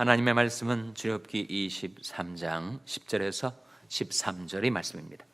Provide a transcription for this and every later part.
하나님의 말씀은 주엽기 23장 10절에서 13절의 말씀입니다.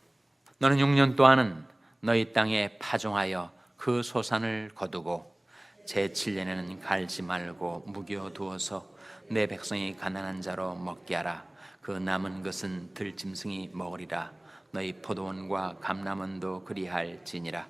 너는 6년 동안은 너희 땅에 파종하여 그 소산을 거두고 제 7년에는 갈지 말고 무겨 두어서 내 백성이 가난한 자로 먹게 하라. 그 남은 것은 들짐승이 먹으리라. 너희 포도원과 감람원도 그리할지니라.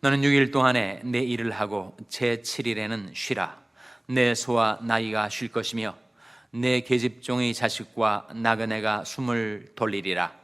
너는 6일 동안에 내 일을 하고 제 7일에는 쉬라. 내 소와 나이가 쉴 것이며 내 계집종의 자식과 나그네가 숨을 돌리리라.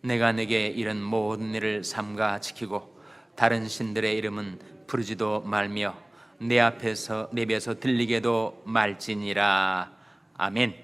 내가 내게 이런 모든 일을 삼가 지키고 다른 신들의 이름은 부르지도 말며 내 앞에서 내 입에서 들리게도 말지니라. 아멘.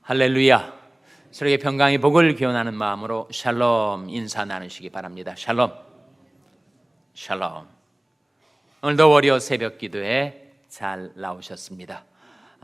할렐루야. 서로의 평강의 복을 기원하는 마음으로 샬롬 인사 나누시기 바랍니다. 샬롬. 샬롬. 오늘도 월요 새벽 기도에 잘 나오셨습니다.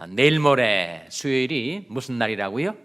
아, 내일 모레 수요일이 무슨 날이라고요?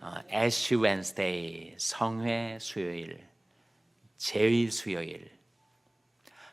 아, 애쉬 웬스데이 성회 수요일 제의 수요일.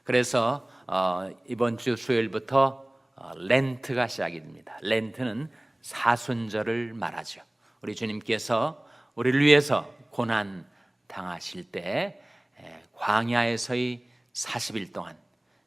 그래서 어, 이번 주 수요일부터 어, 렌트가 시작이 됩니다. 렌트는 사순절을 말하죠. 우리 주님께서 우리를 위해서 고난 당하실 때 에, 광야에서의 40일 동안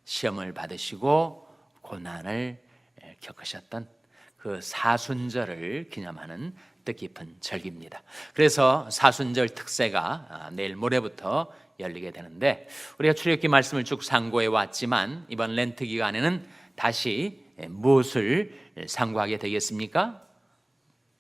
시험을 받으시고 고난을 에, 겪으셨던 그 사순절을 기념하는 뜻깊은 절기입니다. 그래서 사순절 특세가 아, 내일 모레부터 열리게 되는데 우리가 출애굽기 말씀을 쭉 상고해 왔지만 이번 렌트 기간에는 다시 무엇을 상고하게 되겠습니까?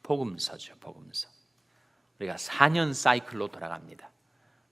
복음서죠, 복음서. 우리가 4년 사이클로 돌아갑니다.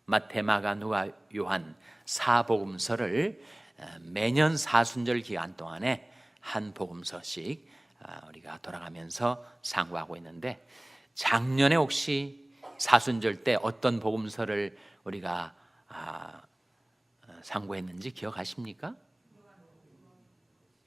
마태, 마가, 누가, 요한 사복음서를 아, 매년 사순절 기간 동안에 한 복음서씩 아, 우리가 돌아가면서 상고하고 있는데 작년에 혹시 사순절 때 어떤 복음서를 우리가 아, 상고했는지 기억하십니까?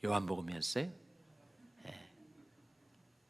요한복음이었어요. 네.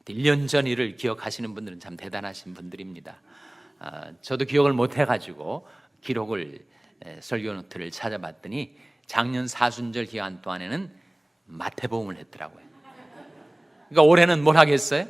1년 전 일을 기억하시는 분들은 참 대단하신 분들입니다. 아, 저도 기억을 못 해가지고 기록을 설교 노트를 찾아봤더니 작년 사순절 기간 동안에는 마태복음을 했더라고요. 그러니까 올해는 뭘 하겠어요?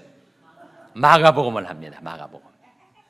마가복음을 합니다. 마가복음.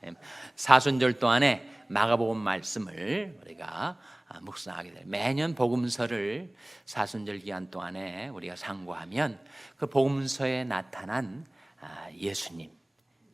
예. 사순절 동안에 마가복음 말씀을 우리가 아, 묵상하게 돼요. 매년 복음서를 사순절 기간 동안에 우리가 상고하면 그 복음서에 나타난 아, 예수님,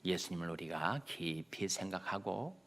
예수님을 우리가 깊이 생각하고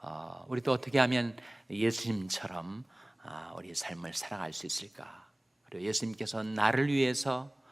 어, 우리도 어떻게 하면 예수님처럼 아, 우리 삶을 살아갈 수 있을까? 그리고 예수님께서 나를 위해서 어,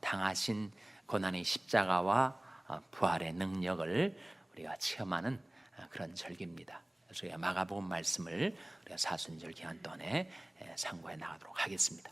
당하신 고난의 십자가와 어, 부활의 능력을 우리가 체험하는 어, 그런 절기입니다. 그래서 마가복음 말씀을 우리가 사순절 기간 동안에 상고해 나가도록 하겠습니다.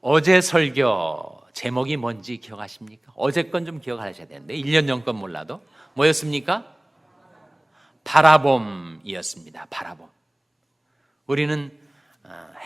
어제 설교 제목이 뭔지 기억하십니까? 어제 건 좀 기억하셔야 되는데 1년 전 건 몰라도 뭐였습니까? 바라봄이었습니다. 바라봄. 우리는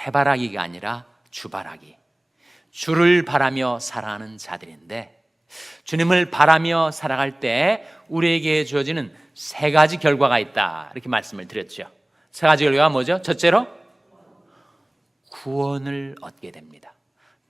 해바라기가 아니라 주바라기. 주를 바라며 살아가는 자들인데 주님을 바라며 살아갈 때 우리에게 주어지는 세 가지 결과가 있다. 이렇게 말씀을 드렸죠. 세 가지 결과가 뭐죠? 첫째로 구원을 얻게 됩니다.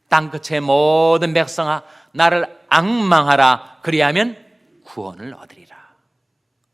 땅끝의 모든 백성아 나를 악망하라 그리하면 구원을 얻으리라.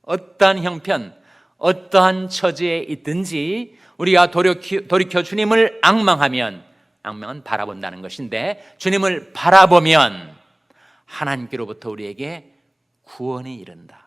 어떠한 형편, 어떠한 처지에 있든지 우리가 돌이켜, 돌이켜 주님을 악망하면 악명은 바라본다는 것인데 주님을 바라보면 하나님께로부터 우리에게 구원이 이른다.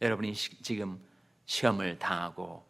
여러분이 지금 시험을 당하고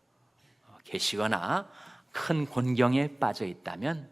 계시거나 큰 곤경에 빠져 있다면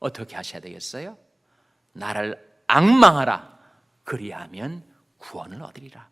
어떻게 하셔야 되겠어요? 나를 악망하라. 그리하면 구원을 얻으리라.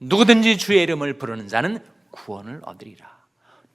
누구든지 주의 이름을 부르는 자는 구원을 얻으리라.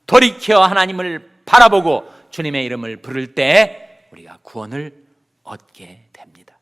돌이켜 하나님을 바라보고 주님의 이름을 부를 때 우리가 구원을 얻게 됩니다.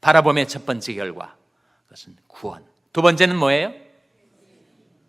바라봄의 첫 번째 결과 그것은 구원. 두 번째는 뭐예요?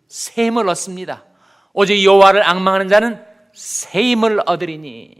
샘을 얻습니다. 오직 여호와를 악망하는 자는 샘을 얻으리니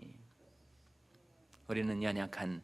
우리는 연약한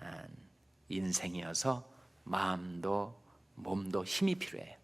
아, 인생이어서 마음도 몸도 힘이 필요해요.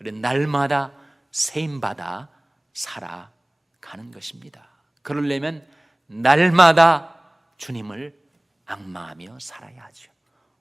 우리는 날마다 샘 받아 살아가는 것입니다. 그러려면 날마다 주님을 악마하며 살아야 하죠.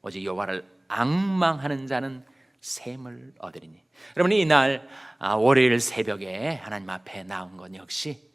오직 여호와를 악망하는 자는 샘을 얻으리니. 여러분 이날 아, 월요일 새벽에 하나님 앞에 나온 건 역시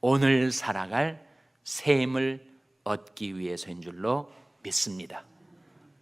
오늘 살아갈 샘을 얻기 위해서인 줄로 믿습니다.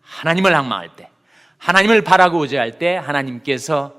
하나님을 악망할 때, 하나님을 바라고 의지할 때 하나님께서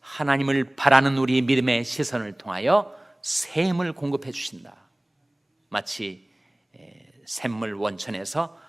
하나님을 바라는 우리 믿음의 시선을 통하여 샘을 공급해 주신다. 마치 에, 샘물 원천에서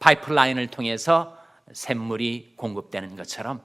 파이프라인을 통해서 샘물이 공급되는 것처럼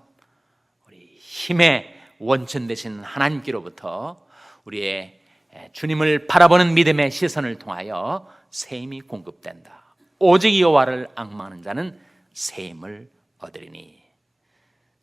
우리 힘의 원천 되신 하나님께로부터 우리의 에, 주님을 바라보는 믿음의 시선을 통하여 샘이 공급된다. 오직 여호와를 악망하는 자는 샘을 얻으리니.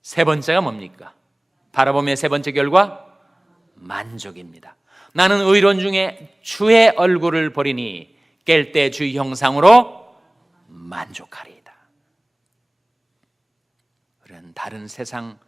세 번째가 뭡니까? 바라봄의 세 번째 결과 만족입니다. 나는 의론 중에 주의 얼굴을 보리니 깰 때 주 형상으로 만족하리이다. 우리는 다른 세상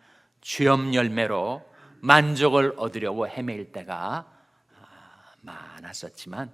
주염 열매로 만족을 얻으려고 헤매일 때가 아, 많았었지만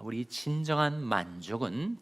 우리 진정한 만족은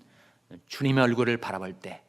주님의 얼굴을 바라볼 때,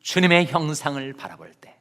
주님의 형상을 바라볼 때,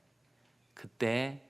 그때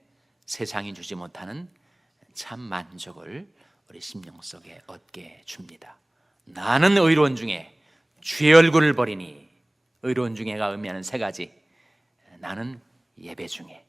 세상이 주지 못하는 참 만족을 우리 심령 속에 얻게 줍니다. 나는 의로운 중에 주의 얼굴을 버리니 의로운 중에가 의미하는 세 가지. 나는 예배 중에,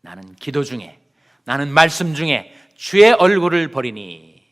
나는 기도 중에, 나는 말씀 중에 주의 얼굴을 버리니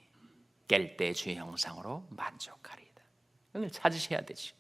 깰 때 주의 형상으로 만족하리이다. 이걸 찾으셔야 되죠.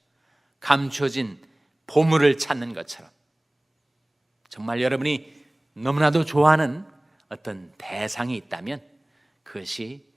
감춰진 보물을 찾는 것처럼 정말 여러분이 너무나도 좋아하는 어떤 대상이 있다면 그것이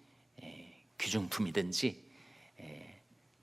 귀중품이든지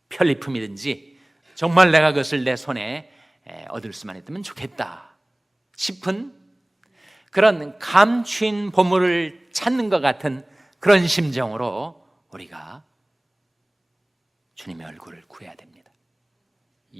편리품이든지 정말 내가 그것을 내 손에 얻을 수만 있다면 좋겠다 싶은 그런 감추인 보물을 찾는 것 같은 그런 심정으로 우리가 주님의 얼굴을 구해야 됩니다.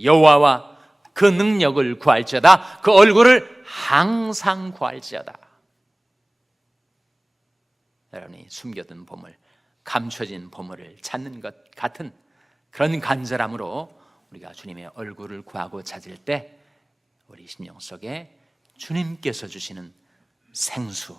여호와와 그 능력을 구할지어다 그 얼굴을 항상 구할지어다. 여러분이 숨겨둔 보물, 감춰진 보물을 찾는 것 같은 그런 간절함으로 우리가 주님의 얼굴을 구하고 찾을 때 우리 심령 속에 주님께서 주시는 생수,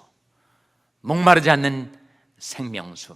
목마르지 않는 생명수,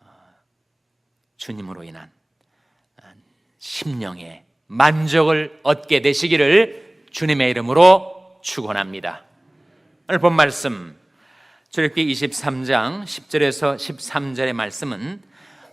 어, 주님으로 인한 심령의 만족을 얻게 되시기를 주님의 이름으로 축원합니다. 오늘 본 말씀 출애굽기 23장 10절에서 13절의 말씀은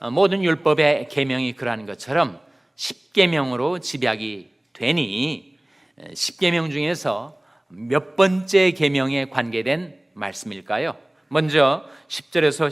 어, 모든 율법의 계명이 그러한 것처럼 10계명으로 집약이 되니 10계명 중에서 몇 번째 계명에 관계된 말씀일까요? 먼저 10절에서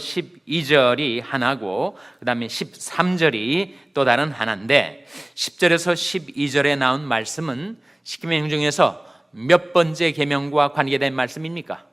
12절이 하나고 그다음에 13절이 또 다른 하나인데 10절에서 12절에 나온 말씀은 10계명 중에서 몇 번째 계명과 관계된 말씀입니까?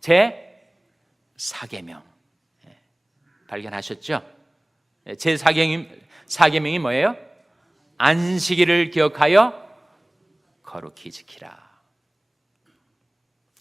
제 4계명. 발견하셨죠? 제 4계명이 4계명이 뭐예요? 안식일을 기억하여 거룩히 지키라.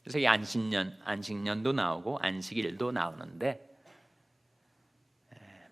그래서 이 안식년, 안식년도 나오고 안식일도 나오는데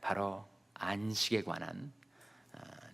바로 안식에 관한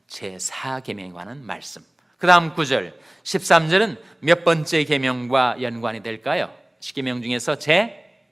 제 4계명에 관한 말씀. 그 다음 9절, 13절은 몇 번째 계명과 연관이 될까요? 10계명 중에서 제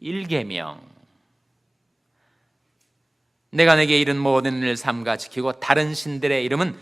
1계명. 내가 내게 이른 모든 일을 삼가 지키고 다른 신들의 이름은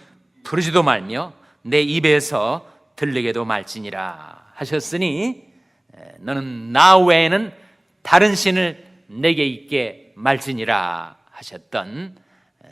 부르지도 말며 내 입에서 들리게도 말지니라 하셨으니 너는 나 외에는 다른 신을 내게 있게 말지니라 하셨던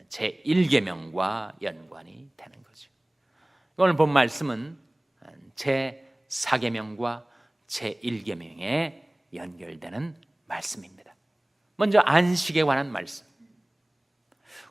제 1계명과 연관이 되는 거죠. 오늘 본 말씀은 제 4계명과 제 1계명에 연결되는 말씀입니다. 먼저 안식에 관한 말씀.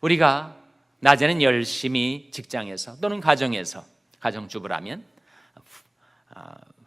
우리가 낮에는 열심히 직장에서 또는 가정에서 가정주부라면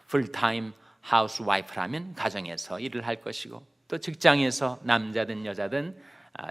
풀타임 하우스와이프라면 가정에서 일을 할 것이고 또 직장에서 남자든 여자든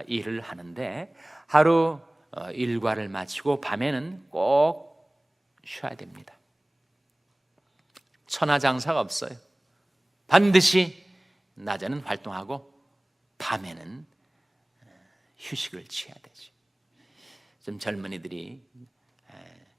일을 하는데 하루 어, 일과를 마치고 밤에는 꼭 쉬어야 됩니다. 천하장사가 없어요. 반드시 낮에는 활동하고 밤에는 휴식을 취해야 되죠. 좀 젊은이들이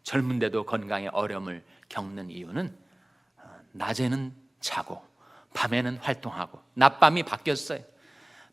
젊은데도 건강에 어려움을 겪는 이유는 어, 낮에는 자고 밤에는 활동하고 낮밤이 바뀌었어요.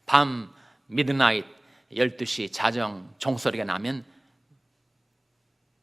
밤 미드나잇 12시 자정 종소리가 나면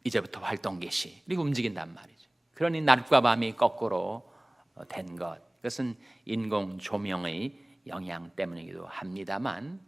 이제부터 활동 개시 그리고 움직인단 말이죠. 그러니 낮과 밤이 거꾸로 어, 된 것. 그것은 인공 조명의 영향 때문이기도 합니다만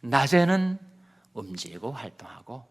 낮에는 움직이고 활동하고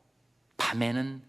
밤에는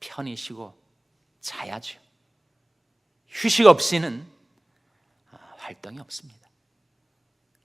편히 쉬고 자야죠. 휴식 없이는 아, 활동이 없습니다.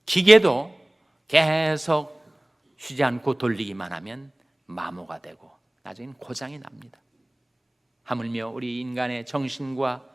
기계도 계속 쉬지 않고 돌리기만 하면 마모가 되고 나중엔 고장이 납니다. 하물며 우리 인간의 정신과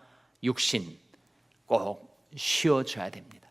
육신 꼭 쉬어줘야 됩니다.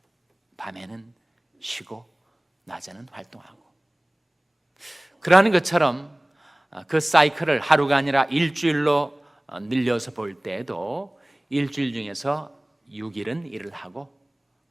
밤에는 쉬고 낮에는 활동하고 그러는 것처럼 아, 그 사이클을 하루가 아니라 일주일로 어, 늘려서 볼 때에도 일주일 중에서 6일은 일을 하고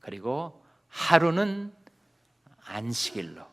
그리고 하루는 안식일로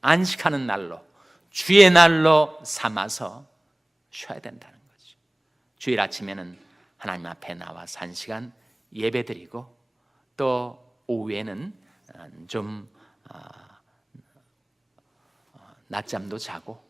안식하는 날로 주의 날로 삼아서 쉬어야 된다는 거죠. 주일 아침에는 하나님 앞에 나와서 한 시간 예배드리고 또 오후에는 좀 어, 어, 낮잠도 자고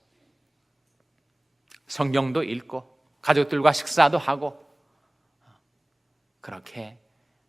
성경도 읽고 가족들과 식사도 하고 그렇게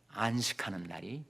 안식하는 날이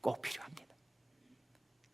꼭 필요합니다.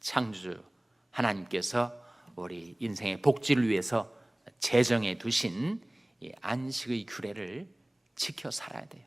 창조주 하나님께서 우리 인생의 복지를 위해서 제정해 두신 이 안식의 규례를 지켜 살아야 돼요.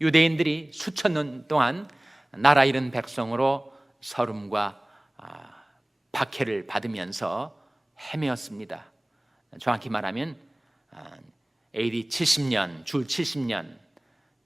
유대인들이 수천 년 동안 나라 잃은 백성으로 서름과 아, 박해를 받으면서 헤매었습니다. 정확히 말하면 아, AD 70년, 줄 70년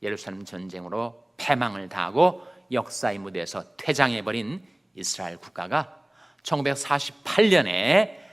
예루살렘 전쟁으로 패망을 당하고 역사의 무대에서 퇴장해버린 이스라엘 국가가 1948년에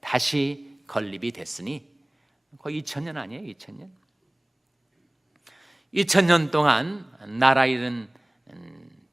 다시 건립이 됐으니 거의 2000년 아니에요? 2000년? 2000년 동안 나라 잃은 음,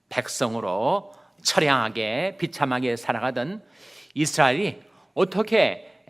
백성으로 처량하게 비참하게 살아가던 이스라엘이 어떻게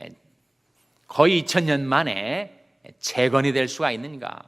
거의 2000년 만에 재건이 될 수가 있는가?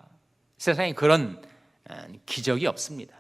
세상에 그런 어, 기적이 없습니다.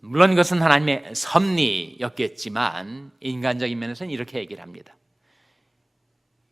물론 그것은 하나님의 섭리였겠지만 인간적인 면에서는 이렇게 얘기를 합니다.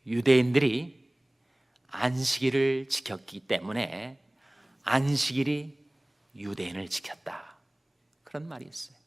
유대인들이 안식일을 지켰기 때문에 안식일이 유대인을 지켰다. 그런 말이 있어요.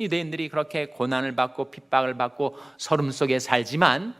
유대인들이 그렇게 고난을 받고 핍박을 받고 소름 속에 살지만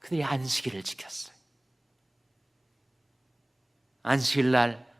그들이 안식일을 지켰어요. 안식일 날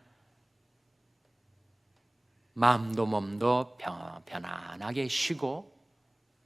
마음도 몸도 편안하게 쉬고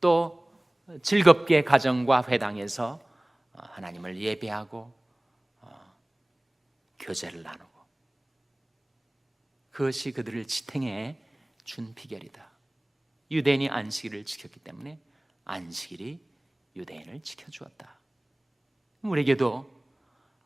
또 즐겁게 가정과 회당에서 하나님을 예배하고 어, 교제를 나누고 그것이 그들을 지탱해 준 비결이다. 유대인이 안식일을 지켰기 때문에 안식일이 유대인을 지켜주었다. 우리에게도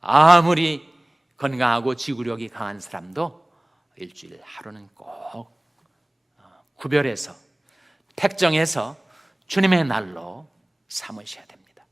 아무리 건강하고 지구력이 강한 사람도 일주일 하루는 꼭 어, 구별해서 택정해서 주님의 날로 삼으셔야 됩니다.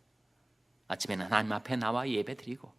아침에는 하나님 앞에 나와 예배 드리고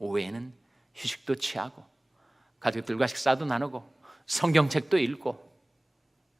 오후에는 휴식도 취하고 가족들과 식사도 나누고 성경책도 읽고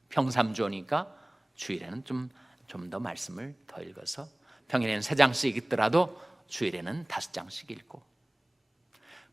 평삼주니까 주일에는 좀 좀 더 말씀을 더 읽어서 평일에는 세 장씩 읽더라도 주일에는 다섯 장씩 읽고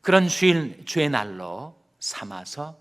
그런 주일 주의 날로 삼아서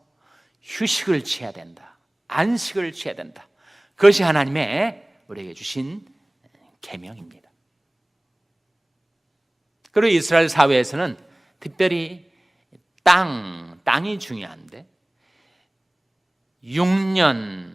휴식을 취해야 된다. 안식을 취해야 된다. 그것이 하나님의 우리에게 주신 계명입니다. 그리고 이스라엘 사회에서는 특별히 땅, 땅이 중요한데 6년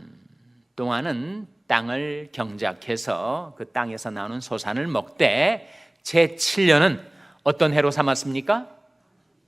동안은 땅을 경작해서 그 땅에서 나오는 소산을 먹되 제 7년은 어떤 해로 삼았습니까?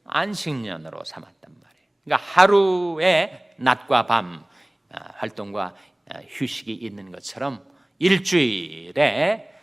안식년으로 삼았단 말이에요. 그러니까 하루에 낮과 밤 아, 활동과 아, 휴식이 있는 것처럼 일주일에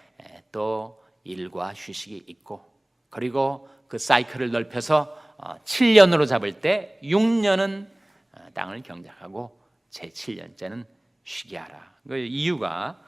또 일과 휴식이 있고 그리고 그 사이클을 넓혀서 7년으로 어, 잡을 때 6년은 어, 땅을 경작하고 제 7년째는 쉬게 하라. 그 이유가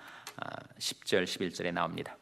10절 아, 11절에 나옵니다.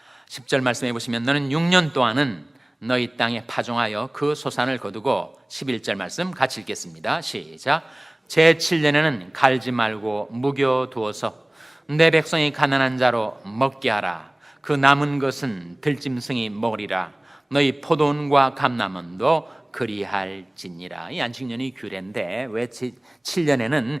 10절 말씀해 보시면 너는 6년 동안은 너희 땅에 파종하여 그 소산을 거두고 11절 말씀 같이 읽겠습니다. 시작. 제 7년에는 갈지 말고 무겨 두어서 내 백성이 가난한 자로 먹게 하라. 그 남은 것은 들짐승이 먹으리라. 너희 포도원과 감남원도 그리할지니라. 이 안식년이 규례인데 왜 7년에는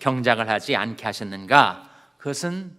경작을 하지 않게 하셨는가? 그것은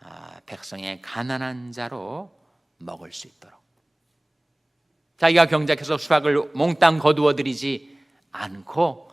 아, 백성의 가난한 자로 먹을 수 있도록 자기가 경작해서 수확을 몽땅 거두어 드리지 않고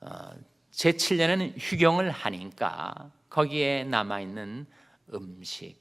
어, 제 7년에는 휴경을 하니까 거기에 남아 있는 음식,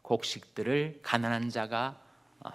곡식들을 가난한 자가 어,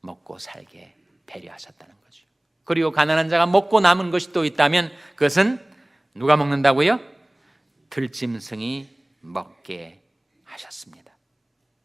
먹고 살게 배려하셨다는 거죠. 그리고 가난한 자가 먹고 남은 것이 또 있다면 그것은 누가 먹는다고요? 들짐승이 먹게 하셨습니다.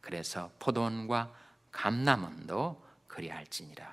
그래서 포도원과 감남원도 그리할지니라.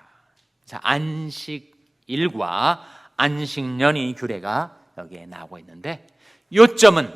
자, 안식 일과 안식년의 규례가 여기에 나오고 있는데 요점은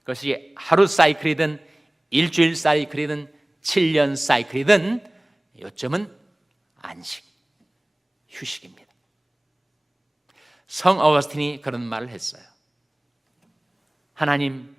그것이 하루 사이클이든 일주일 사이클이든 7년 사이클이든 요점은 안식, 휴식입니다. 성 어거스틴이 그런 말을 했어요. 하나님,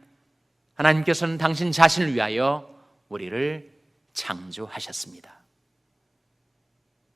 하나님께서는 당신 자신을 위하여 우리를 창조하셨습니다.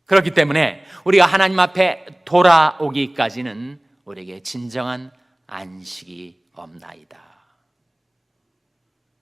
그렇기 때문에 우리가 하나님 앞에 돌아오기까지는 우리에게 진정한 안식이 없나이다.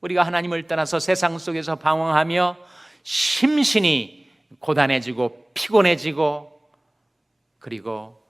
우리가 하나님을 떠나서 세상 속에서 방황하며 심신이 고단해지고 피곤해지고 그리고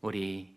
우리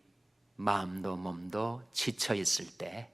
마음도 몸도 지쳐 있을 때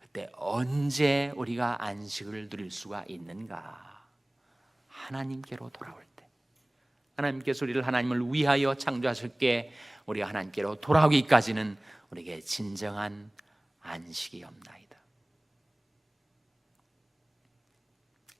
그때 언제 우리가 안식을 누릴 수가 있는가? 하나님께로 돌아올 때. 하나님께서 우리를 하나님을 위하여 창조하셨기에 우리가 하나님께로 돌아오기까지는 우리에게 진정한 안식이 없나이다.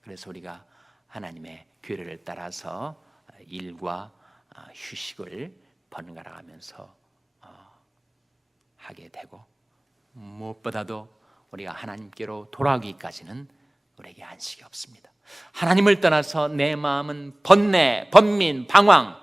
그래서 우리가 하나님의 규례를 따라서 일과 휴식을 번갈아 가면서 어, 하게 되고 무엇보다도 우리가 하나님께로 돌아오기까지는 우리에게 안식이 없습니다. 하나님을 떠나서 내 마음은 번뇌, 번민, 방황,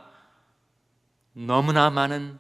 너무나 많은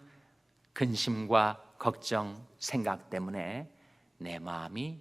근심과 걱정, 생각 때문에 내 마음이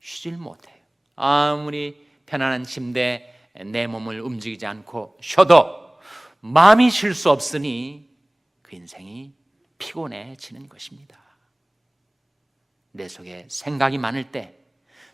쉬질 못해요. 아무리 편안한 침대 내 몸을 움직이지 않고 쉬어도 마음이 쉴 수 없으니 그 인생이 피곤해지는 것입니다. 내 속에 생각이 많을 때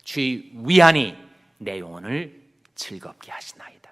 주의 위안이 내 영혼을 즐겁게 하시나이다.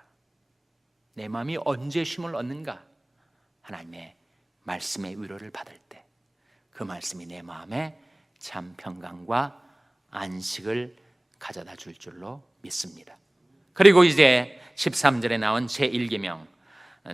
내 마음이 언제 쉼을 얻는가? 하나님의 말씀의 위로를 받을 때 그 말씀이 내 마음에 참 평강과 안식을 가져다 줄 줄로 믿습니다. 그리고 이제 13절에 나온 제1계명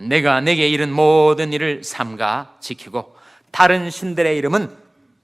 내가 내게 이른 모든 일을 삼가 지키고 다른 신들의 이름은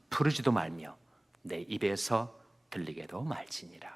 부르지도 말며 내 입에서 들리게도 말지니라.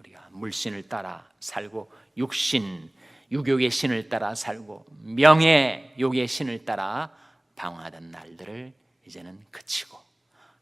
우리가 물신을 따라 살고 육신, 유욕의 신을 따라 살고 명예, 욕의 신을 따라 방황하던 날들을 이제는 그치고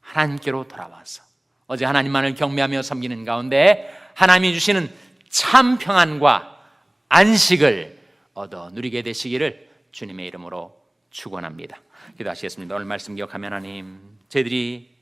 하나님께로 돌아와서 어제 하나님만을 경배하며 섬기는 가운데 하나님이 주시는 참 평안과 안식을 얻어 누리게 되시기를 주님의 이름으로 축원합니다. 기도하시겠습니다. 오늘 말씀 기억하면 하나님, 저희들이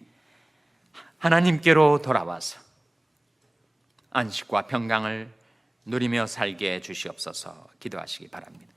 하나님께로 돌아와서 안식과 평강을 누리며 살게 해주시옵소서 기도하시기 바랍니다.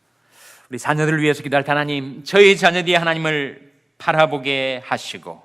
우리 자녀들을 위해서 기도할 하나님, 저희 자녀들이 하나님을 바라보게 하시고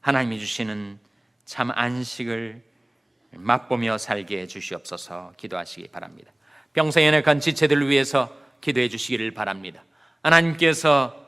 하나님이 주시는 참 안식을 맛보며 살게 해 주시옵소서 기도하시기 바랍니다. 병사에 연약한 지체들을 위해서 기도해 주시기를 바랍니다. 하나님께서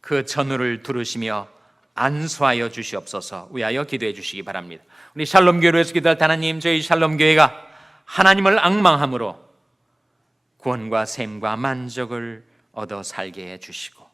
그 전우를 두르시며 안수하여 주시옵소서 위하여 기도해 주시기 바랍니다. 우리 샬롬 교회에서 기도할 하나님 저희 샬롬 교회가 하나님을 악망함으로 구원과 샘과 만족을 얻어 살게 해 주시고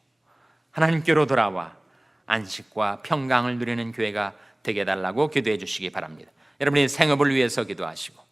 하나님께로 돌아와 안식과 평강을 누리는 교회가 되게 달라고 기도해 주시기 바랍니다. 여러분의 생업을 위해서 기도하시고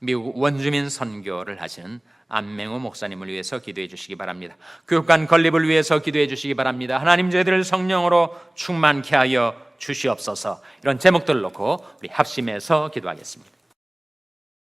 미국 원주민 선교를 하시는 안맹호 목사님을 위해서 기도해 주시기 바랍니다. 교육관 건립을 위해서 기도해 주시기 바랍니다. 하나님 저희들을 성령으로 충만케 하여 주시옵소서. 이런 제목들을 놓고 우리 합심해서 기도하겠습니다.